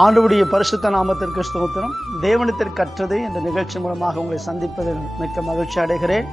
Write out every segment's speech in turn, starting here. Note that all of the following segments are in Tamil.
ஆண்டுடைய பரிசுத்த நாமத்திற்கு ஸ்தோத்திரம். தேவனத்திற்கு கற்றது என்ற நிகழ்ச்சி மூலமாக உங்களை சந்திப்பதில் மிக்க மகிழ்ச்சி அடைகிறேன்.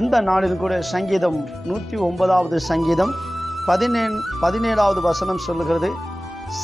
இந்த நாளில் கூட சங்கீதம் நூற்றி ஒன்பதாவது சங்கீதம் பதினே பதினேழாவது வசனம் சொல்லுகிறது.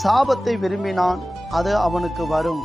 சாபத்தை விரும்பினான் அது அவனுக்கு வரும்.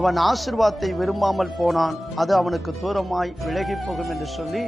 அவன் ஆசிர்வாதத்தை விரும்பாமல் போனான் அது அவனுக்கு தூரமாய் விலகி போகும் என்று சொல்லி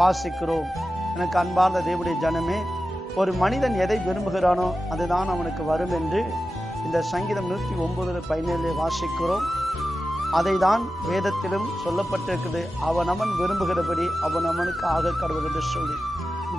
வாசிக்கிறோம். எனக்கு அன்பார்ந்த தேவனுடைய ஜனமே ஒரு மனிதன் எதை விரும்புகிறானோ அதுதான் அவனுக்கு வரும் என்று இந்த சங்கீதம் நூற்றி ஒன்பதுல பதினேழு வாசிக்கிறோம். அதை தான் வேதத்திலும் சொல்லப்பட்டிருக்குது. அவன் அவன் விரும்புகிறபடி அவன் அவனுக்கு ஆக கடவுள் என்று சொல்லி.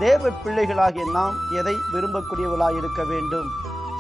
தேவ பிள்ளைகளாகிய நாம் எதை விரும்பக்கூடியவர்களாக இருக்க வேண்டும்?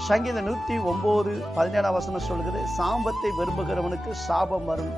சங்கீதம் நூற்றி ஒன்பது பதினேழாம் வசனம் சொல்கிறது சாம்பத்தை விரும்புகிறவனுக்கு சாபம் வரும்.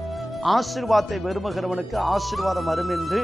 ஆசீர்வாதத்தை விரும்புகிறவனுக்கு ஆசீர்வாதம் வரும் என்று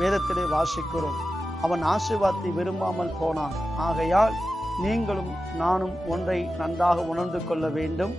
வேதத்திலே வாசிக்கிறோம். அவன் ஆசீர்வாதத்தை விரும்பாமல் போனான். ஆகையால் நீங்களும் நானும் ஒன்றை நன்றாக உணர்ந்து கொள்ள வேண்டும்.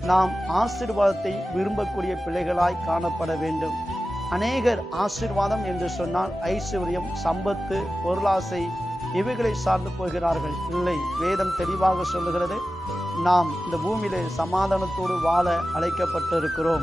நாம் ஆசிர்வாதத்தை விரும்பக்கூடிய பிள்ளைகளாய் காணப்பட வேண்டும். அநேகர் ஆசீர்வாதம் என்று சொன்னால் ஐஸ்வர்யம் சம்பத்து பொருளாசை இவைகளை சார்ந்து போகிறார்கள். இல்லை வேதம் தெளிவாக சொல்லுகிறது நாம் இந்த பூமியிலே சமாதானத்தோடு வாழ அழைக்கப்பட்டிருக்கிறோம்.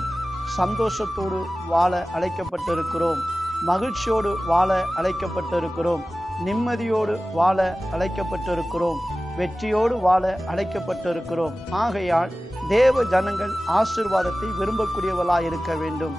சந்தோஷத்தோடு வாழ அழைக்கப்பட்டிருக்கிறோம். மகிழ்ச்சியோடு வாழ அழைக்கப்பட்டிருக்கிறோம். நிம்மதியோடு வாழ அழைக்கப்பட்டிருக்கிறோம். வெற்றியோடு வாழ அழைக்கப்பட்டிருக்கிறோம். ஆகையால் தேவ ஜனங்கள் ஆசிர்வாதத்தை விரும்பக்கூடியவர்களாக இருக்க வேண்டும்.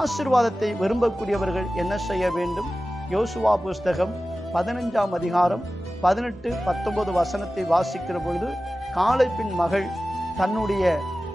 ஆசிர்வாதத்தை விரும்பக்கூடியவர்கள் என்ன செய்ய வேண்டும்? யோசுவா புஸ்தகம் பதினஞ்சாம் அதிகாரம் பதினெட்டு பத்தொன்பது வசனத்தை வாசிக்கிற பொழுது காலைப்பின் மகள் தன்னுடைய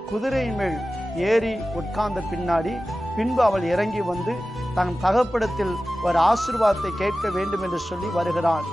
குதிரையின் மேல் ஏறி உட்கார்ந்த பின்னாடி பின்பு அவள் இறங்கி வந்து தன் தகப்படத்தில் ஒரு ஆசிர்வாதத்தை கேட்க வேண்டும் என்று சொல்லி வருகிறாள்.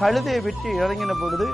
கழுதையை விட்டு இறங்கின பொழுது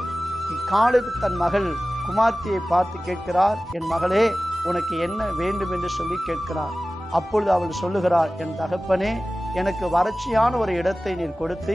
காலை தன் மகள் குமார்த்தியை பார்த்து கேட்கிறார் என் மகளே உனக்கு என்ன வேண்டும் என்று சொல்லி கேட்கிறார். அப்பொழுது அவள் சொல்லுகிறாள் என் தகப்பனே எனக்கு வறட்சியான ஒரு இடத்தை நீர் கொடுத்து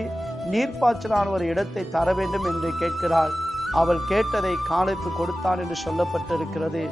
நீர்ப்பாய்ச்சலான ஒரு இடத்தை தர வேண்டும் என்று கேட்கிறாள். அவள் கேட்டதை காலைப்பு கொடுத்தான் என்று சொல்லப்பட்டிருக்கிறது.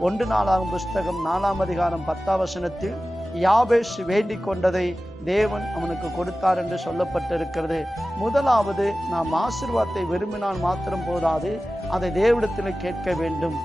ஒன்று நாளாகும் புஸ்தகம் நாலாம் அதிகாரம் பத்தாம் வசனத்தில் யாபேஷ் வேண்டிக் கொண்டதை தேவன் அவனுக்கு கொடுத்தார் என்று சொல்லப்பட்டிருக்கிறது. முதலாவது நாம் ஆசிர்வாதத்தை விரும்பினால் மாத்திரம் போதாது அதை தேவனிடத்தில் கேட்க வேண்டும்.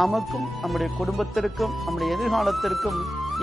நமக்கும் நம்முடைய குடும்பத்திற்கும் நம்முடைய எதிர்காலத்திற்கும்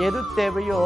எது தேவையோ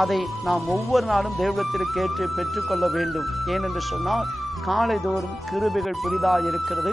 அதை நாம் ஒவ்வொரு நாளும் தேவனத்தில் கேட்டு பெற்றுக்கொள்ள வேண்டும். ஏனென்று சொன்னால் காலை தோறும் கிருபிகள் புதிதாக இருக்கிறது.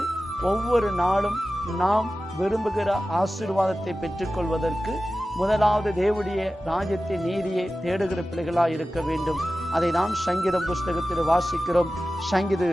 ஒவ்வொரு நாளும் நாம் விரும்புகிற ஆசீர்வாதத்தை பெற்றுக்கொள்வதற்கு முதலாவது தேவடைய ராஜ்யத்தின் நீதியை தேடுகிற பிள்ளைகளாக இருக்க வேண்டும். அதை நாம் சங்கீதம் புஸ்தகத்தில் வாசிக்கிறோம். சங்கீது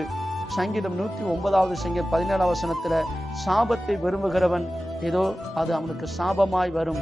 சங்கீதம் நூற்றி ஒன்பதாவது சங்கீதம் பதினேழாம் வசனத்தில் சாபத்தை விரும்புகிறவன் ஏதோ அது அவனுக்கு சாபமாய் வரும்.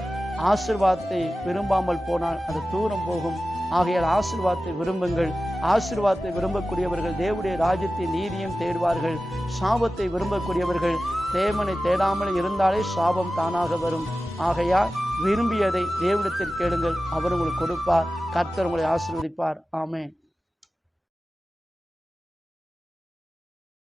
ஆசிர்வாதத்தை விரும்பாமல் போனால் அது தூரம் போகும். ஆகையால் ஆசிர்வாதத்தை விரும்புங்கள். ஆசிர்வாதத்தை விரும்பக்கூடியவர்கள் தேவடைய ராஜ்யத்தின் நீதியும் தேடுவார்கள். சாபத்தை விரும்பக்கூடியவர்கள் தேவனை தேடாமல் இருந்தாலே சாபம் தானாக வரும். ஆகையால் விரும்பியதை தேவனிடத்தில் கேளுங்கள். அவர் உங்களுக்கு கொடுப்பார். கர்த்தர் உங்களை ஆசீர்வதிப்பார். ஆமென்.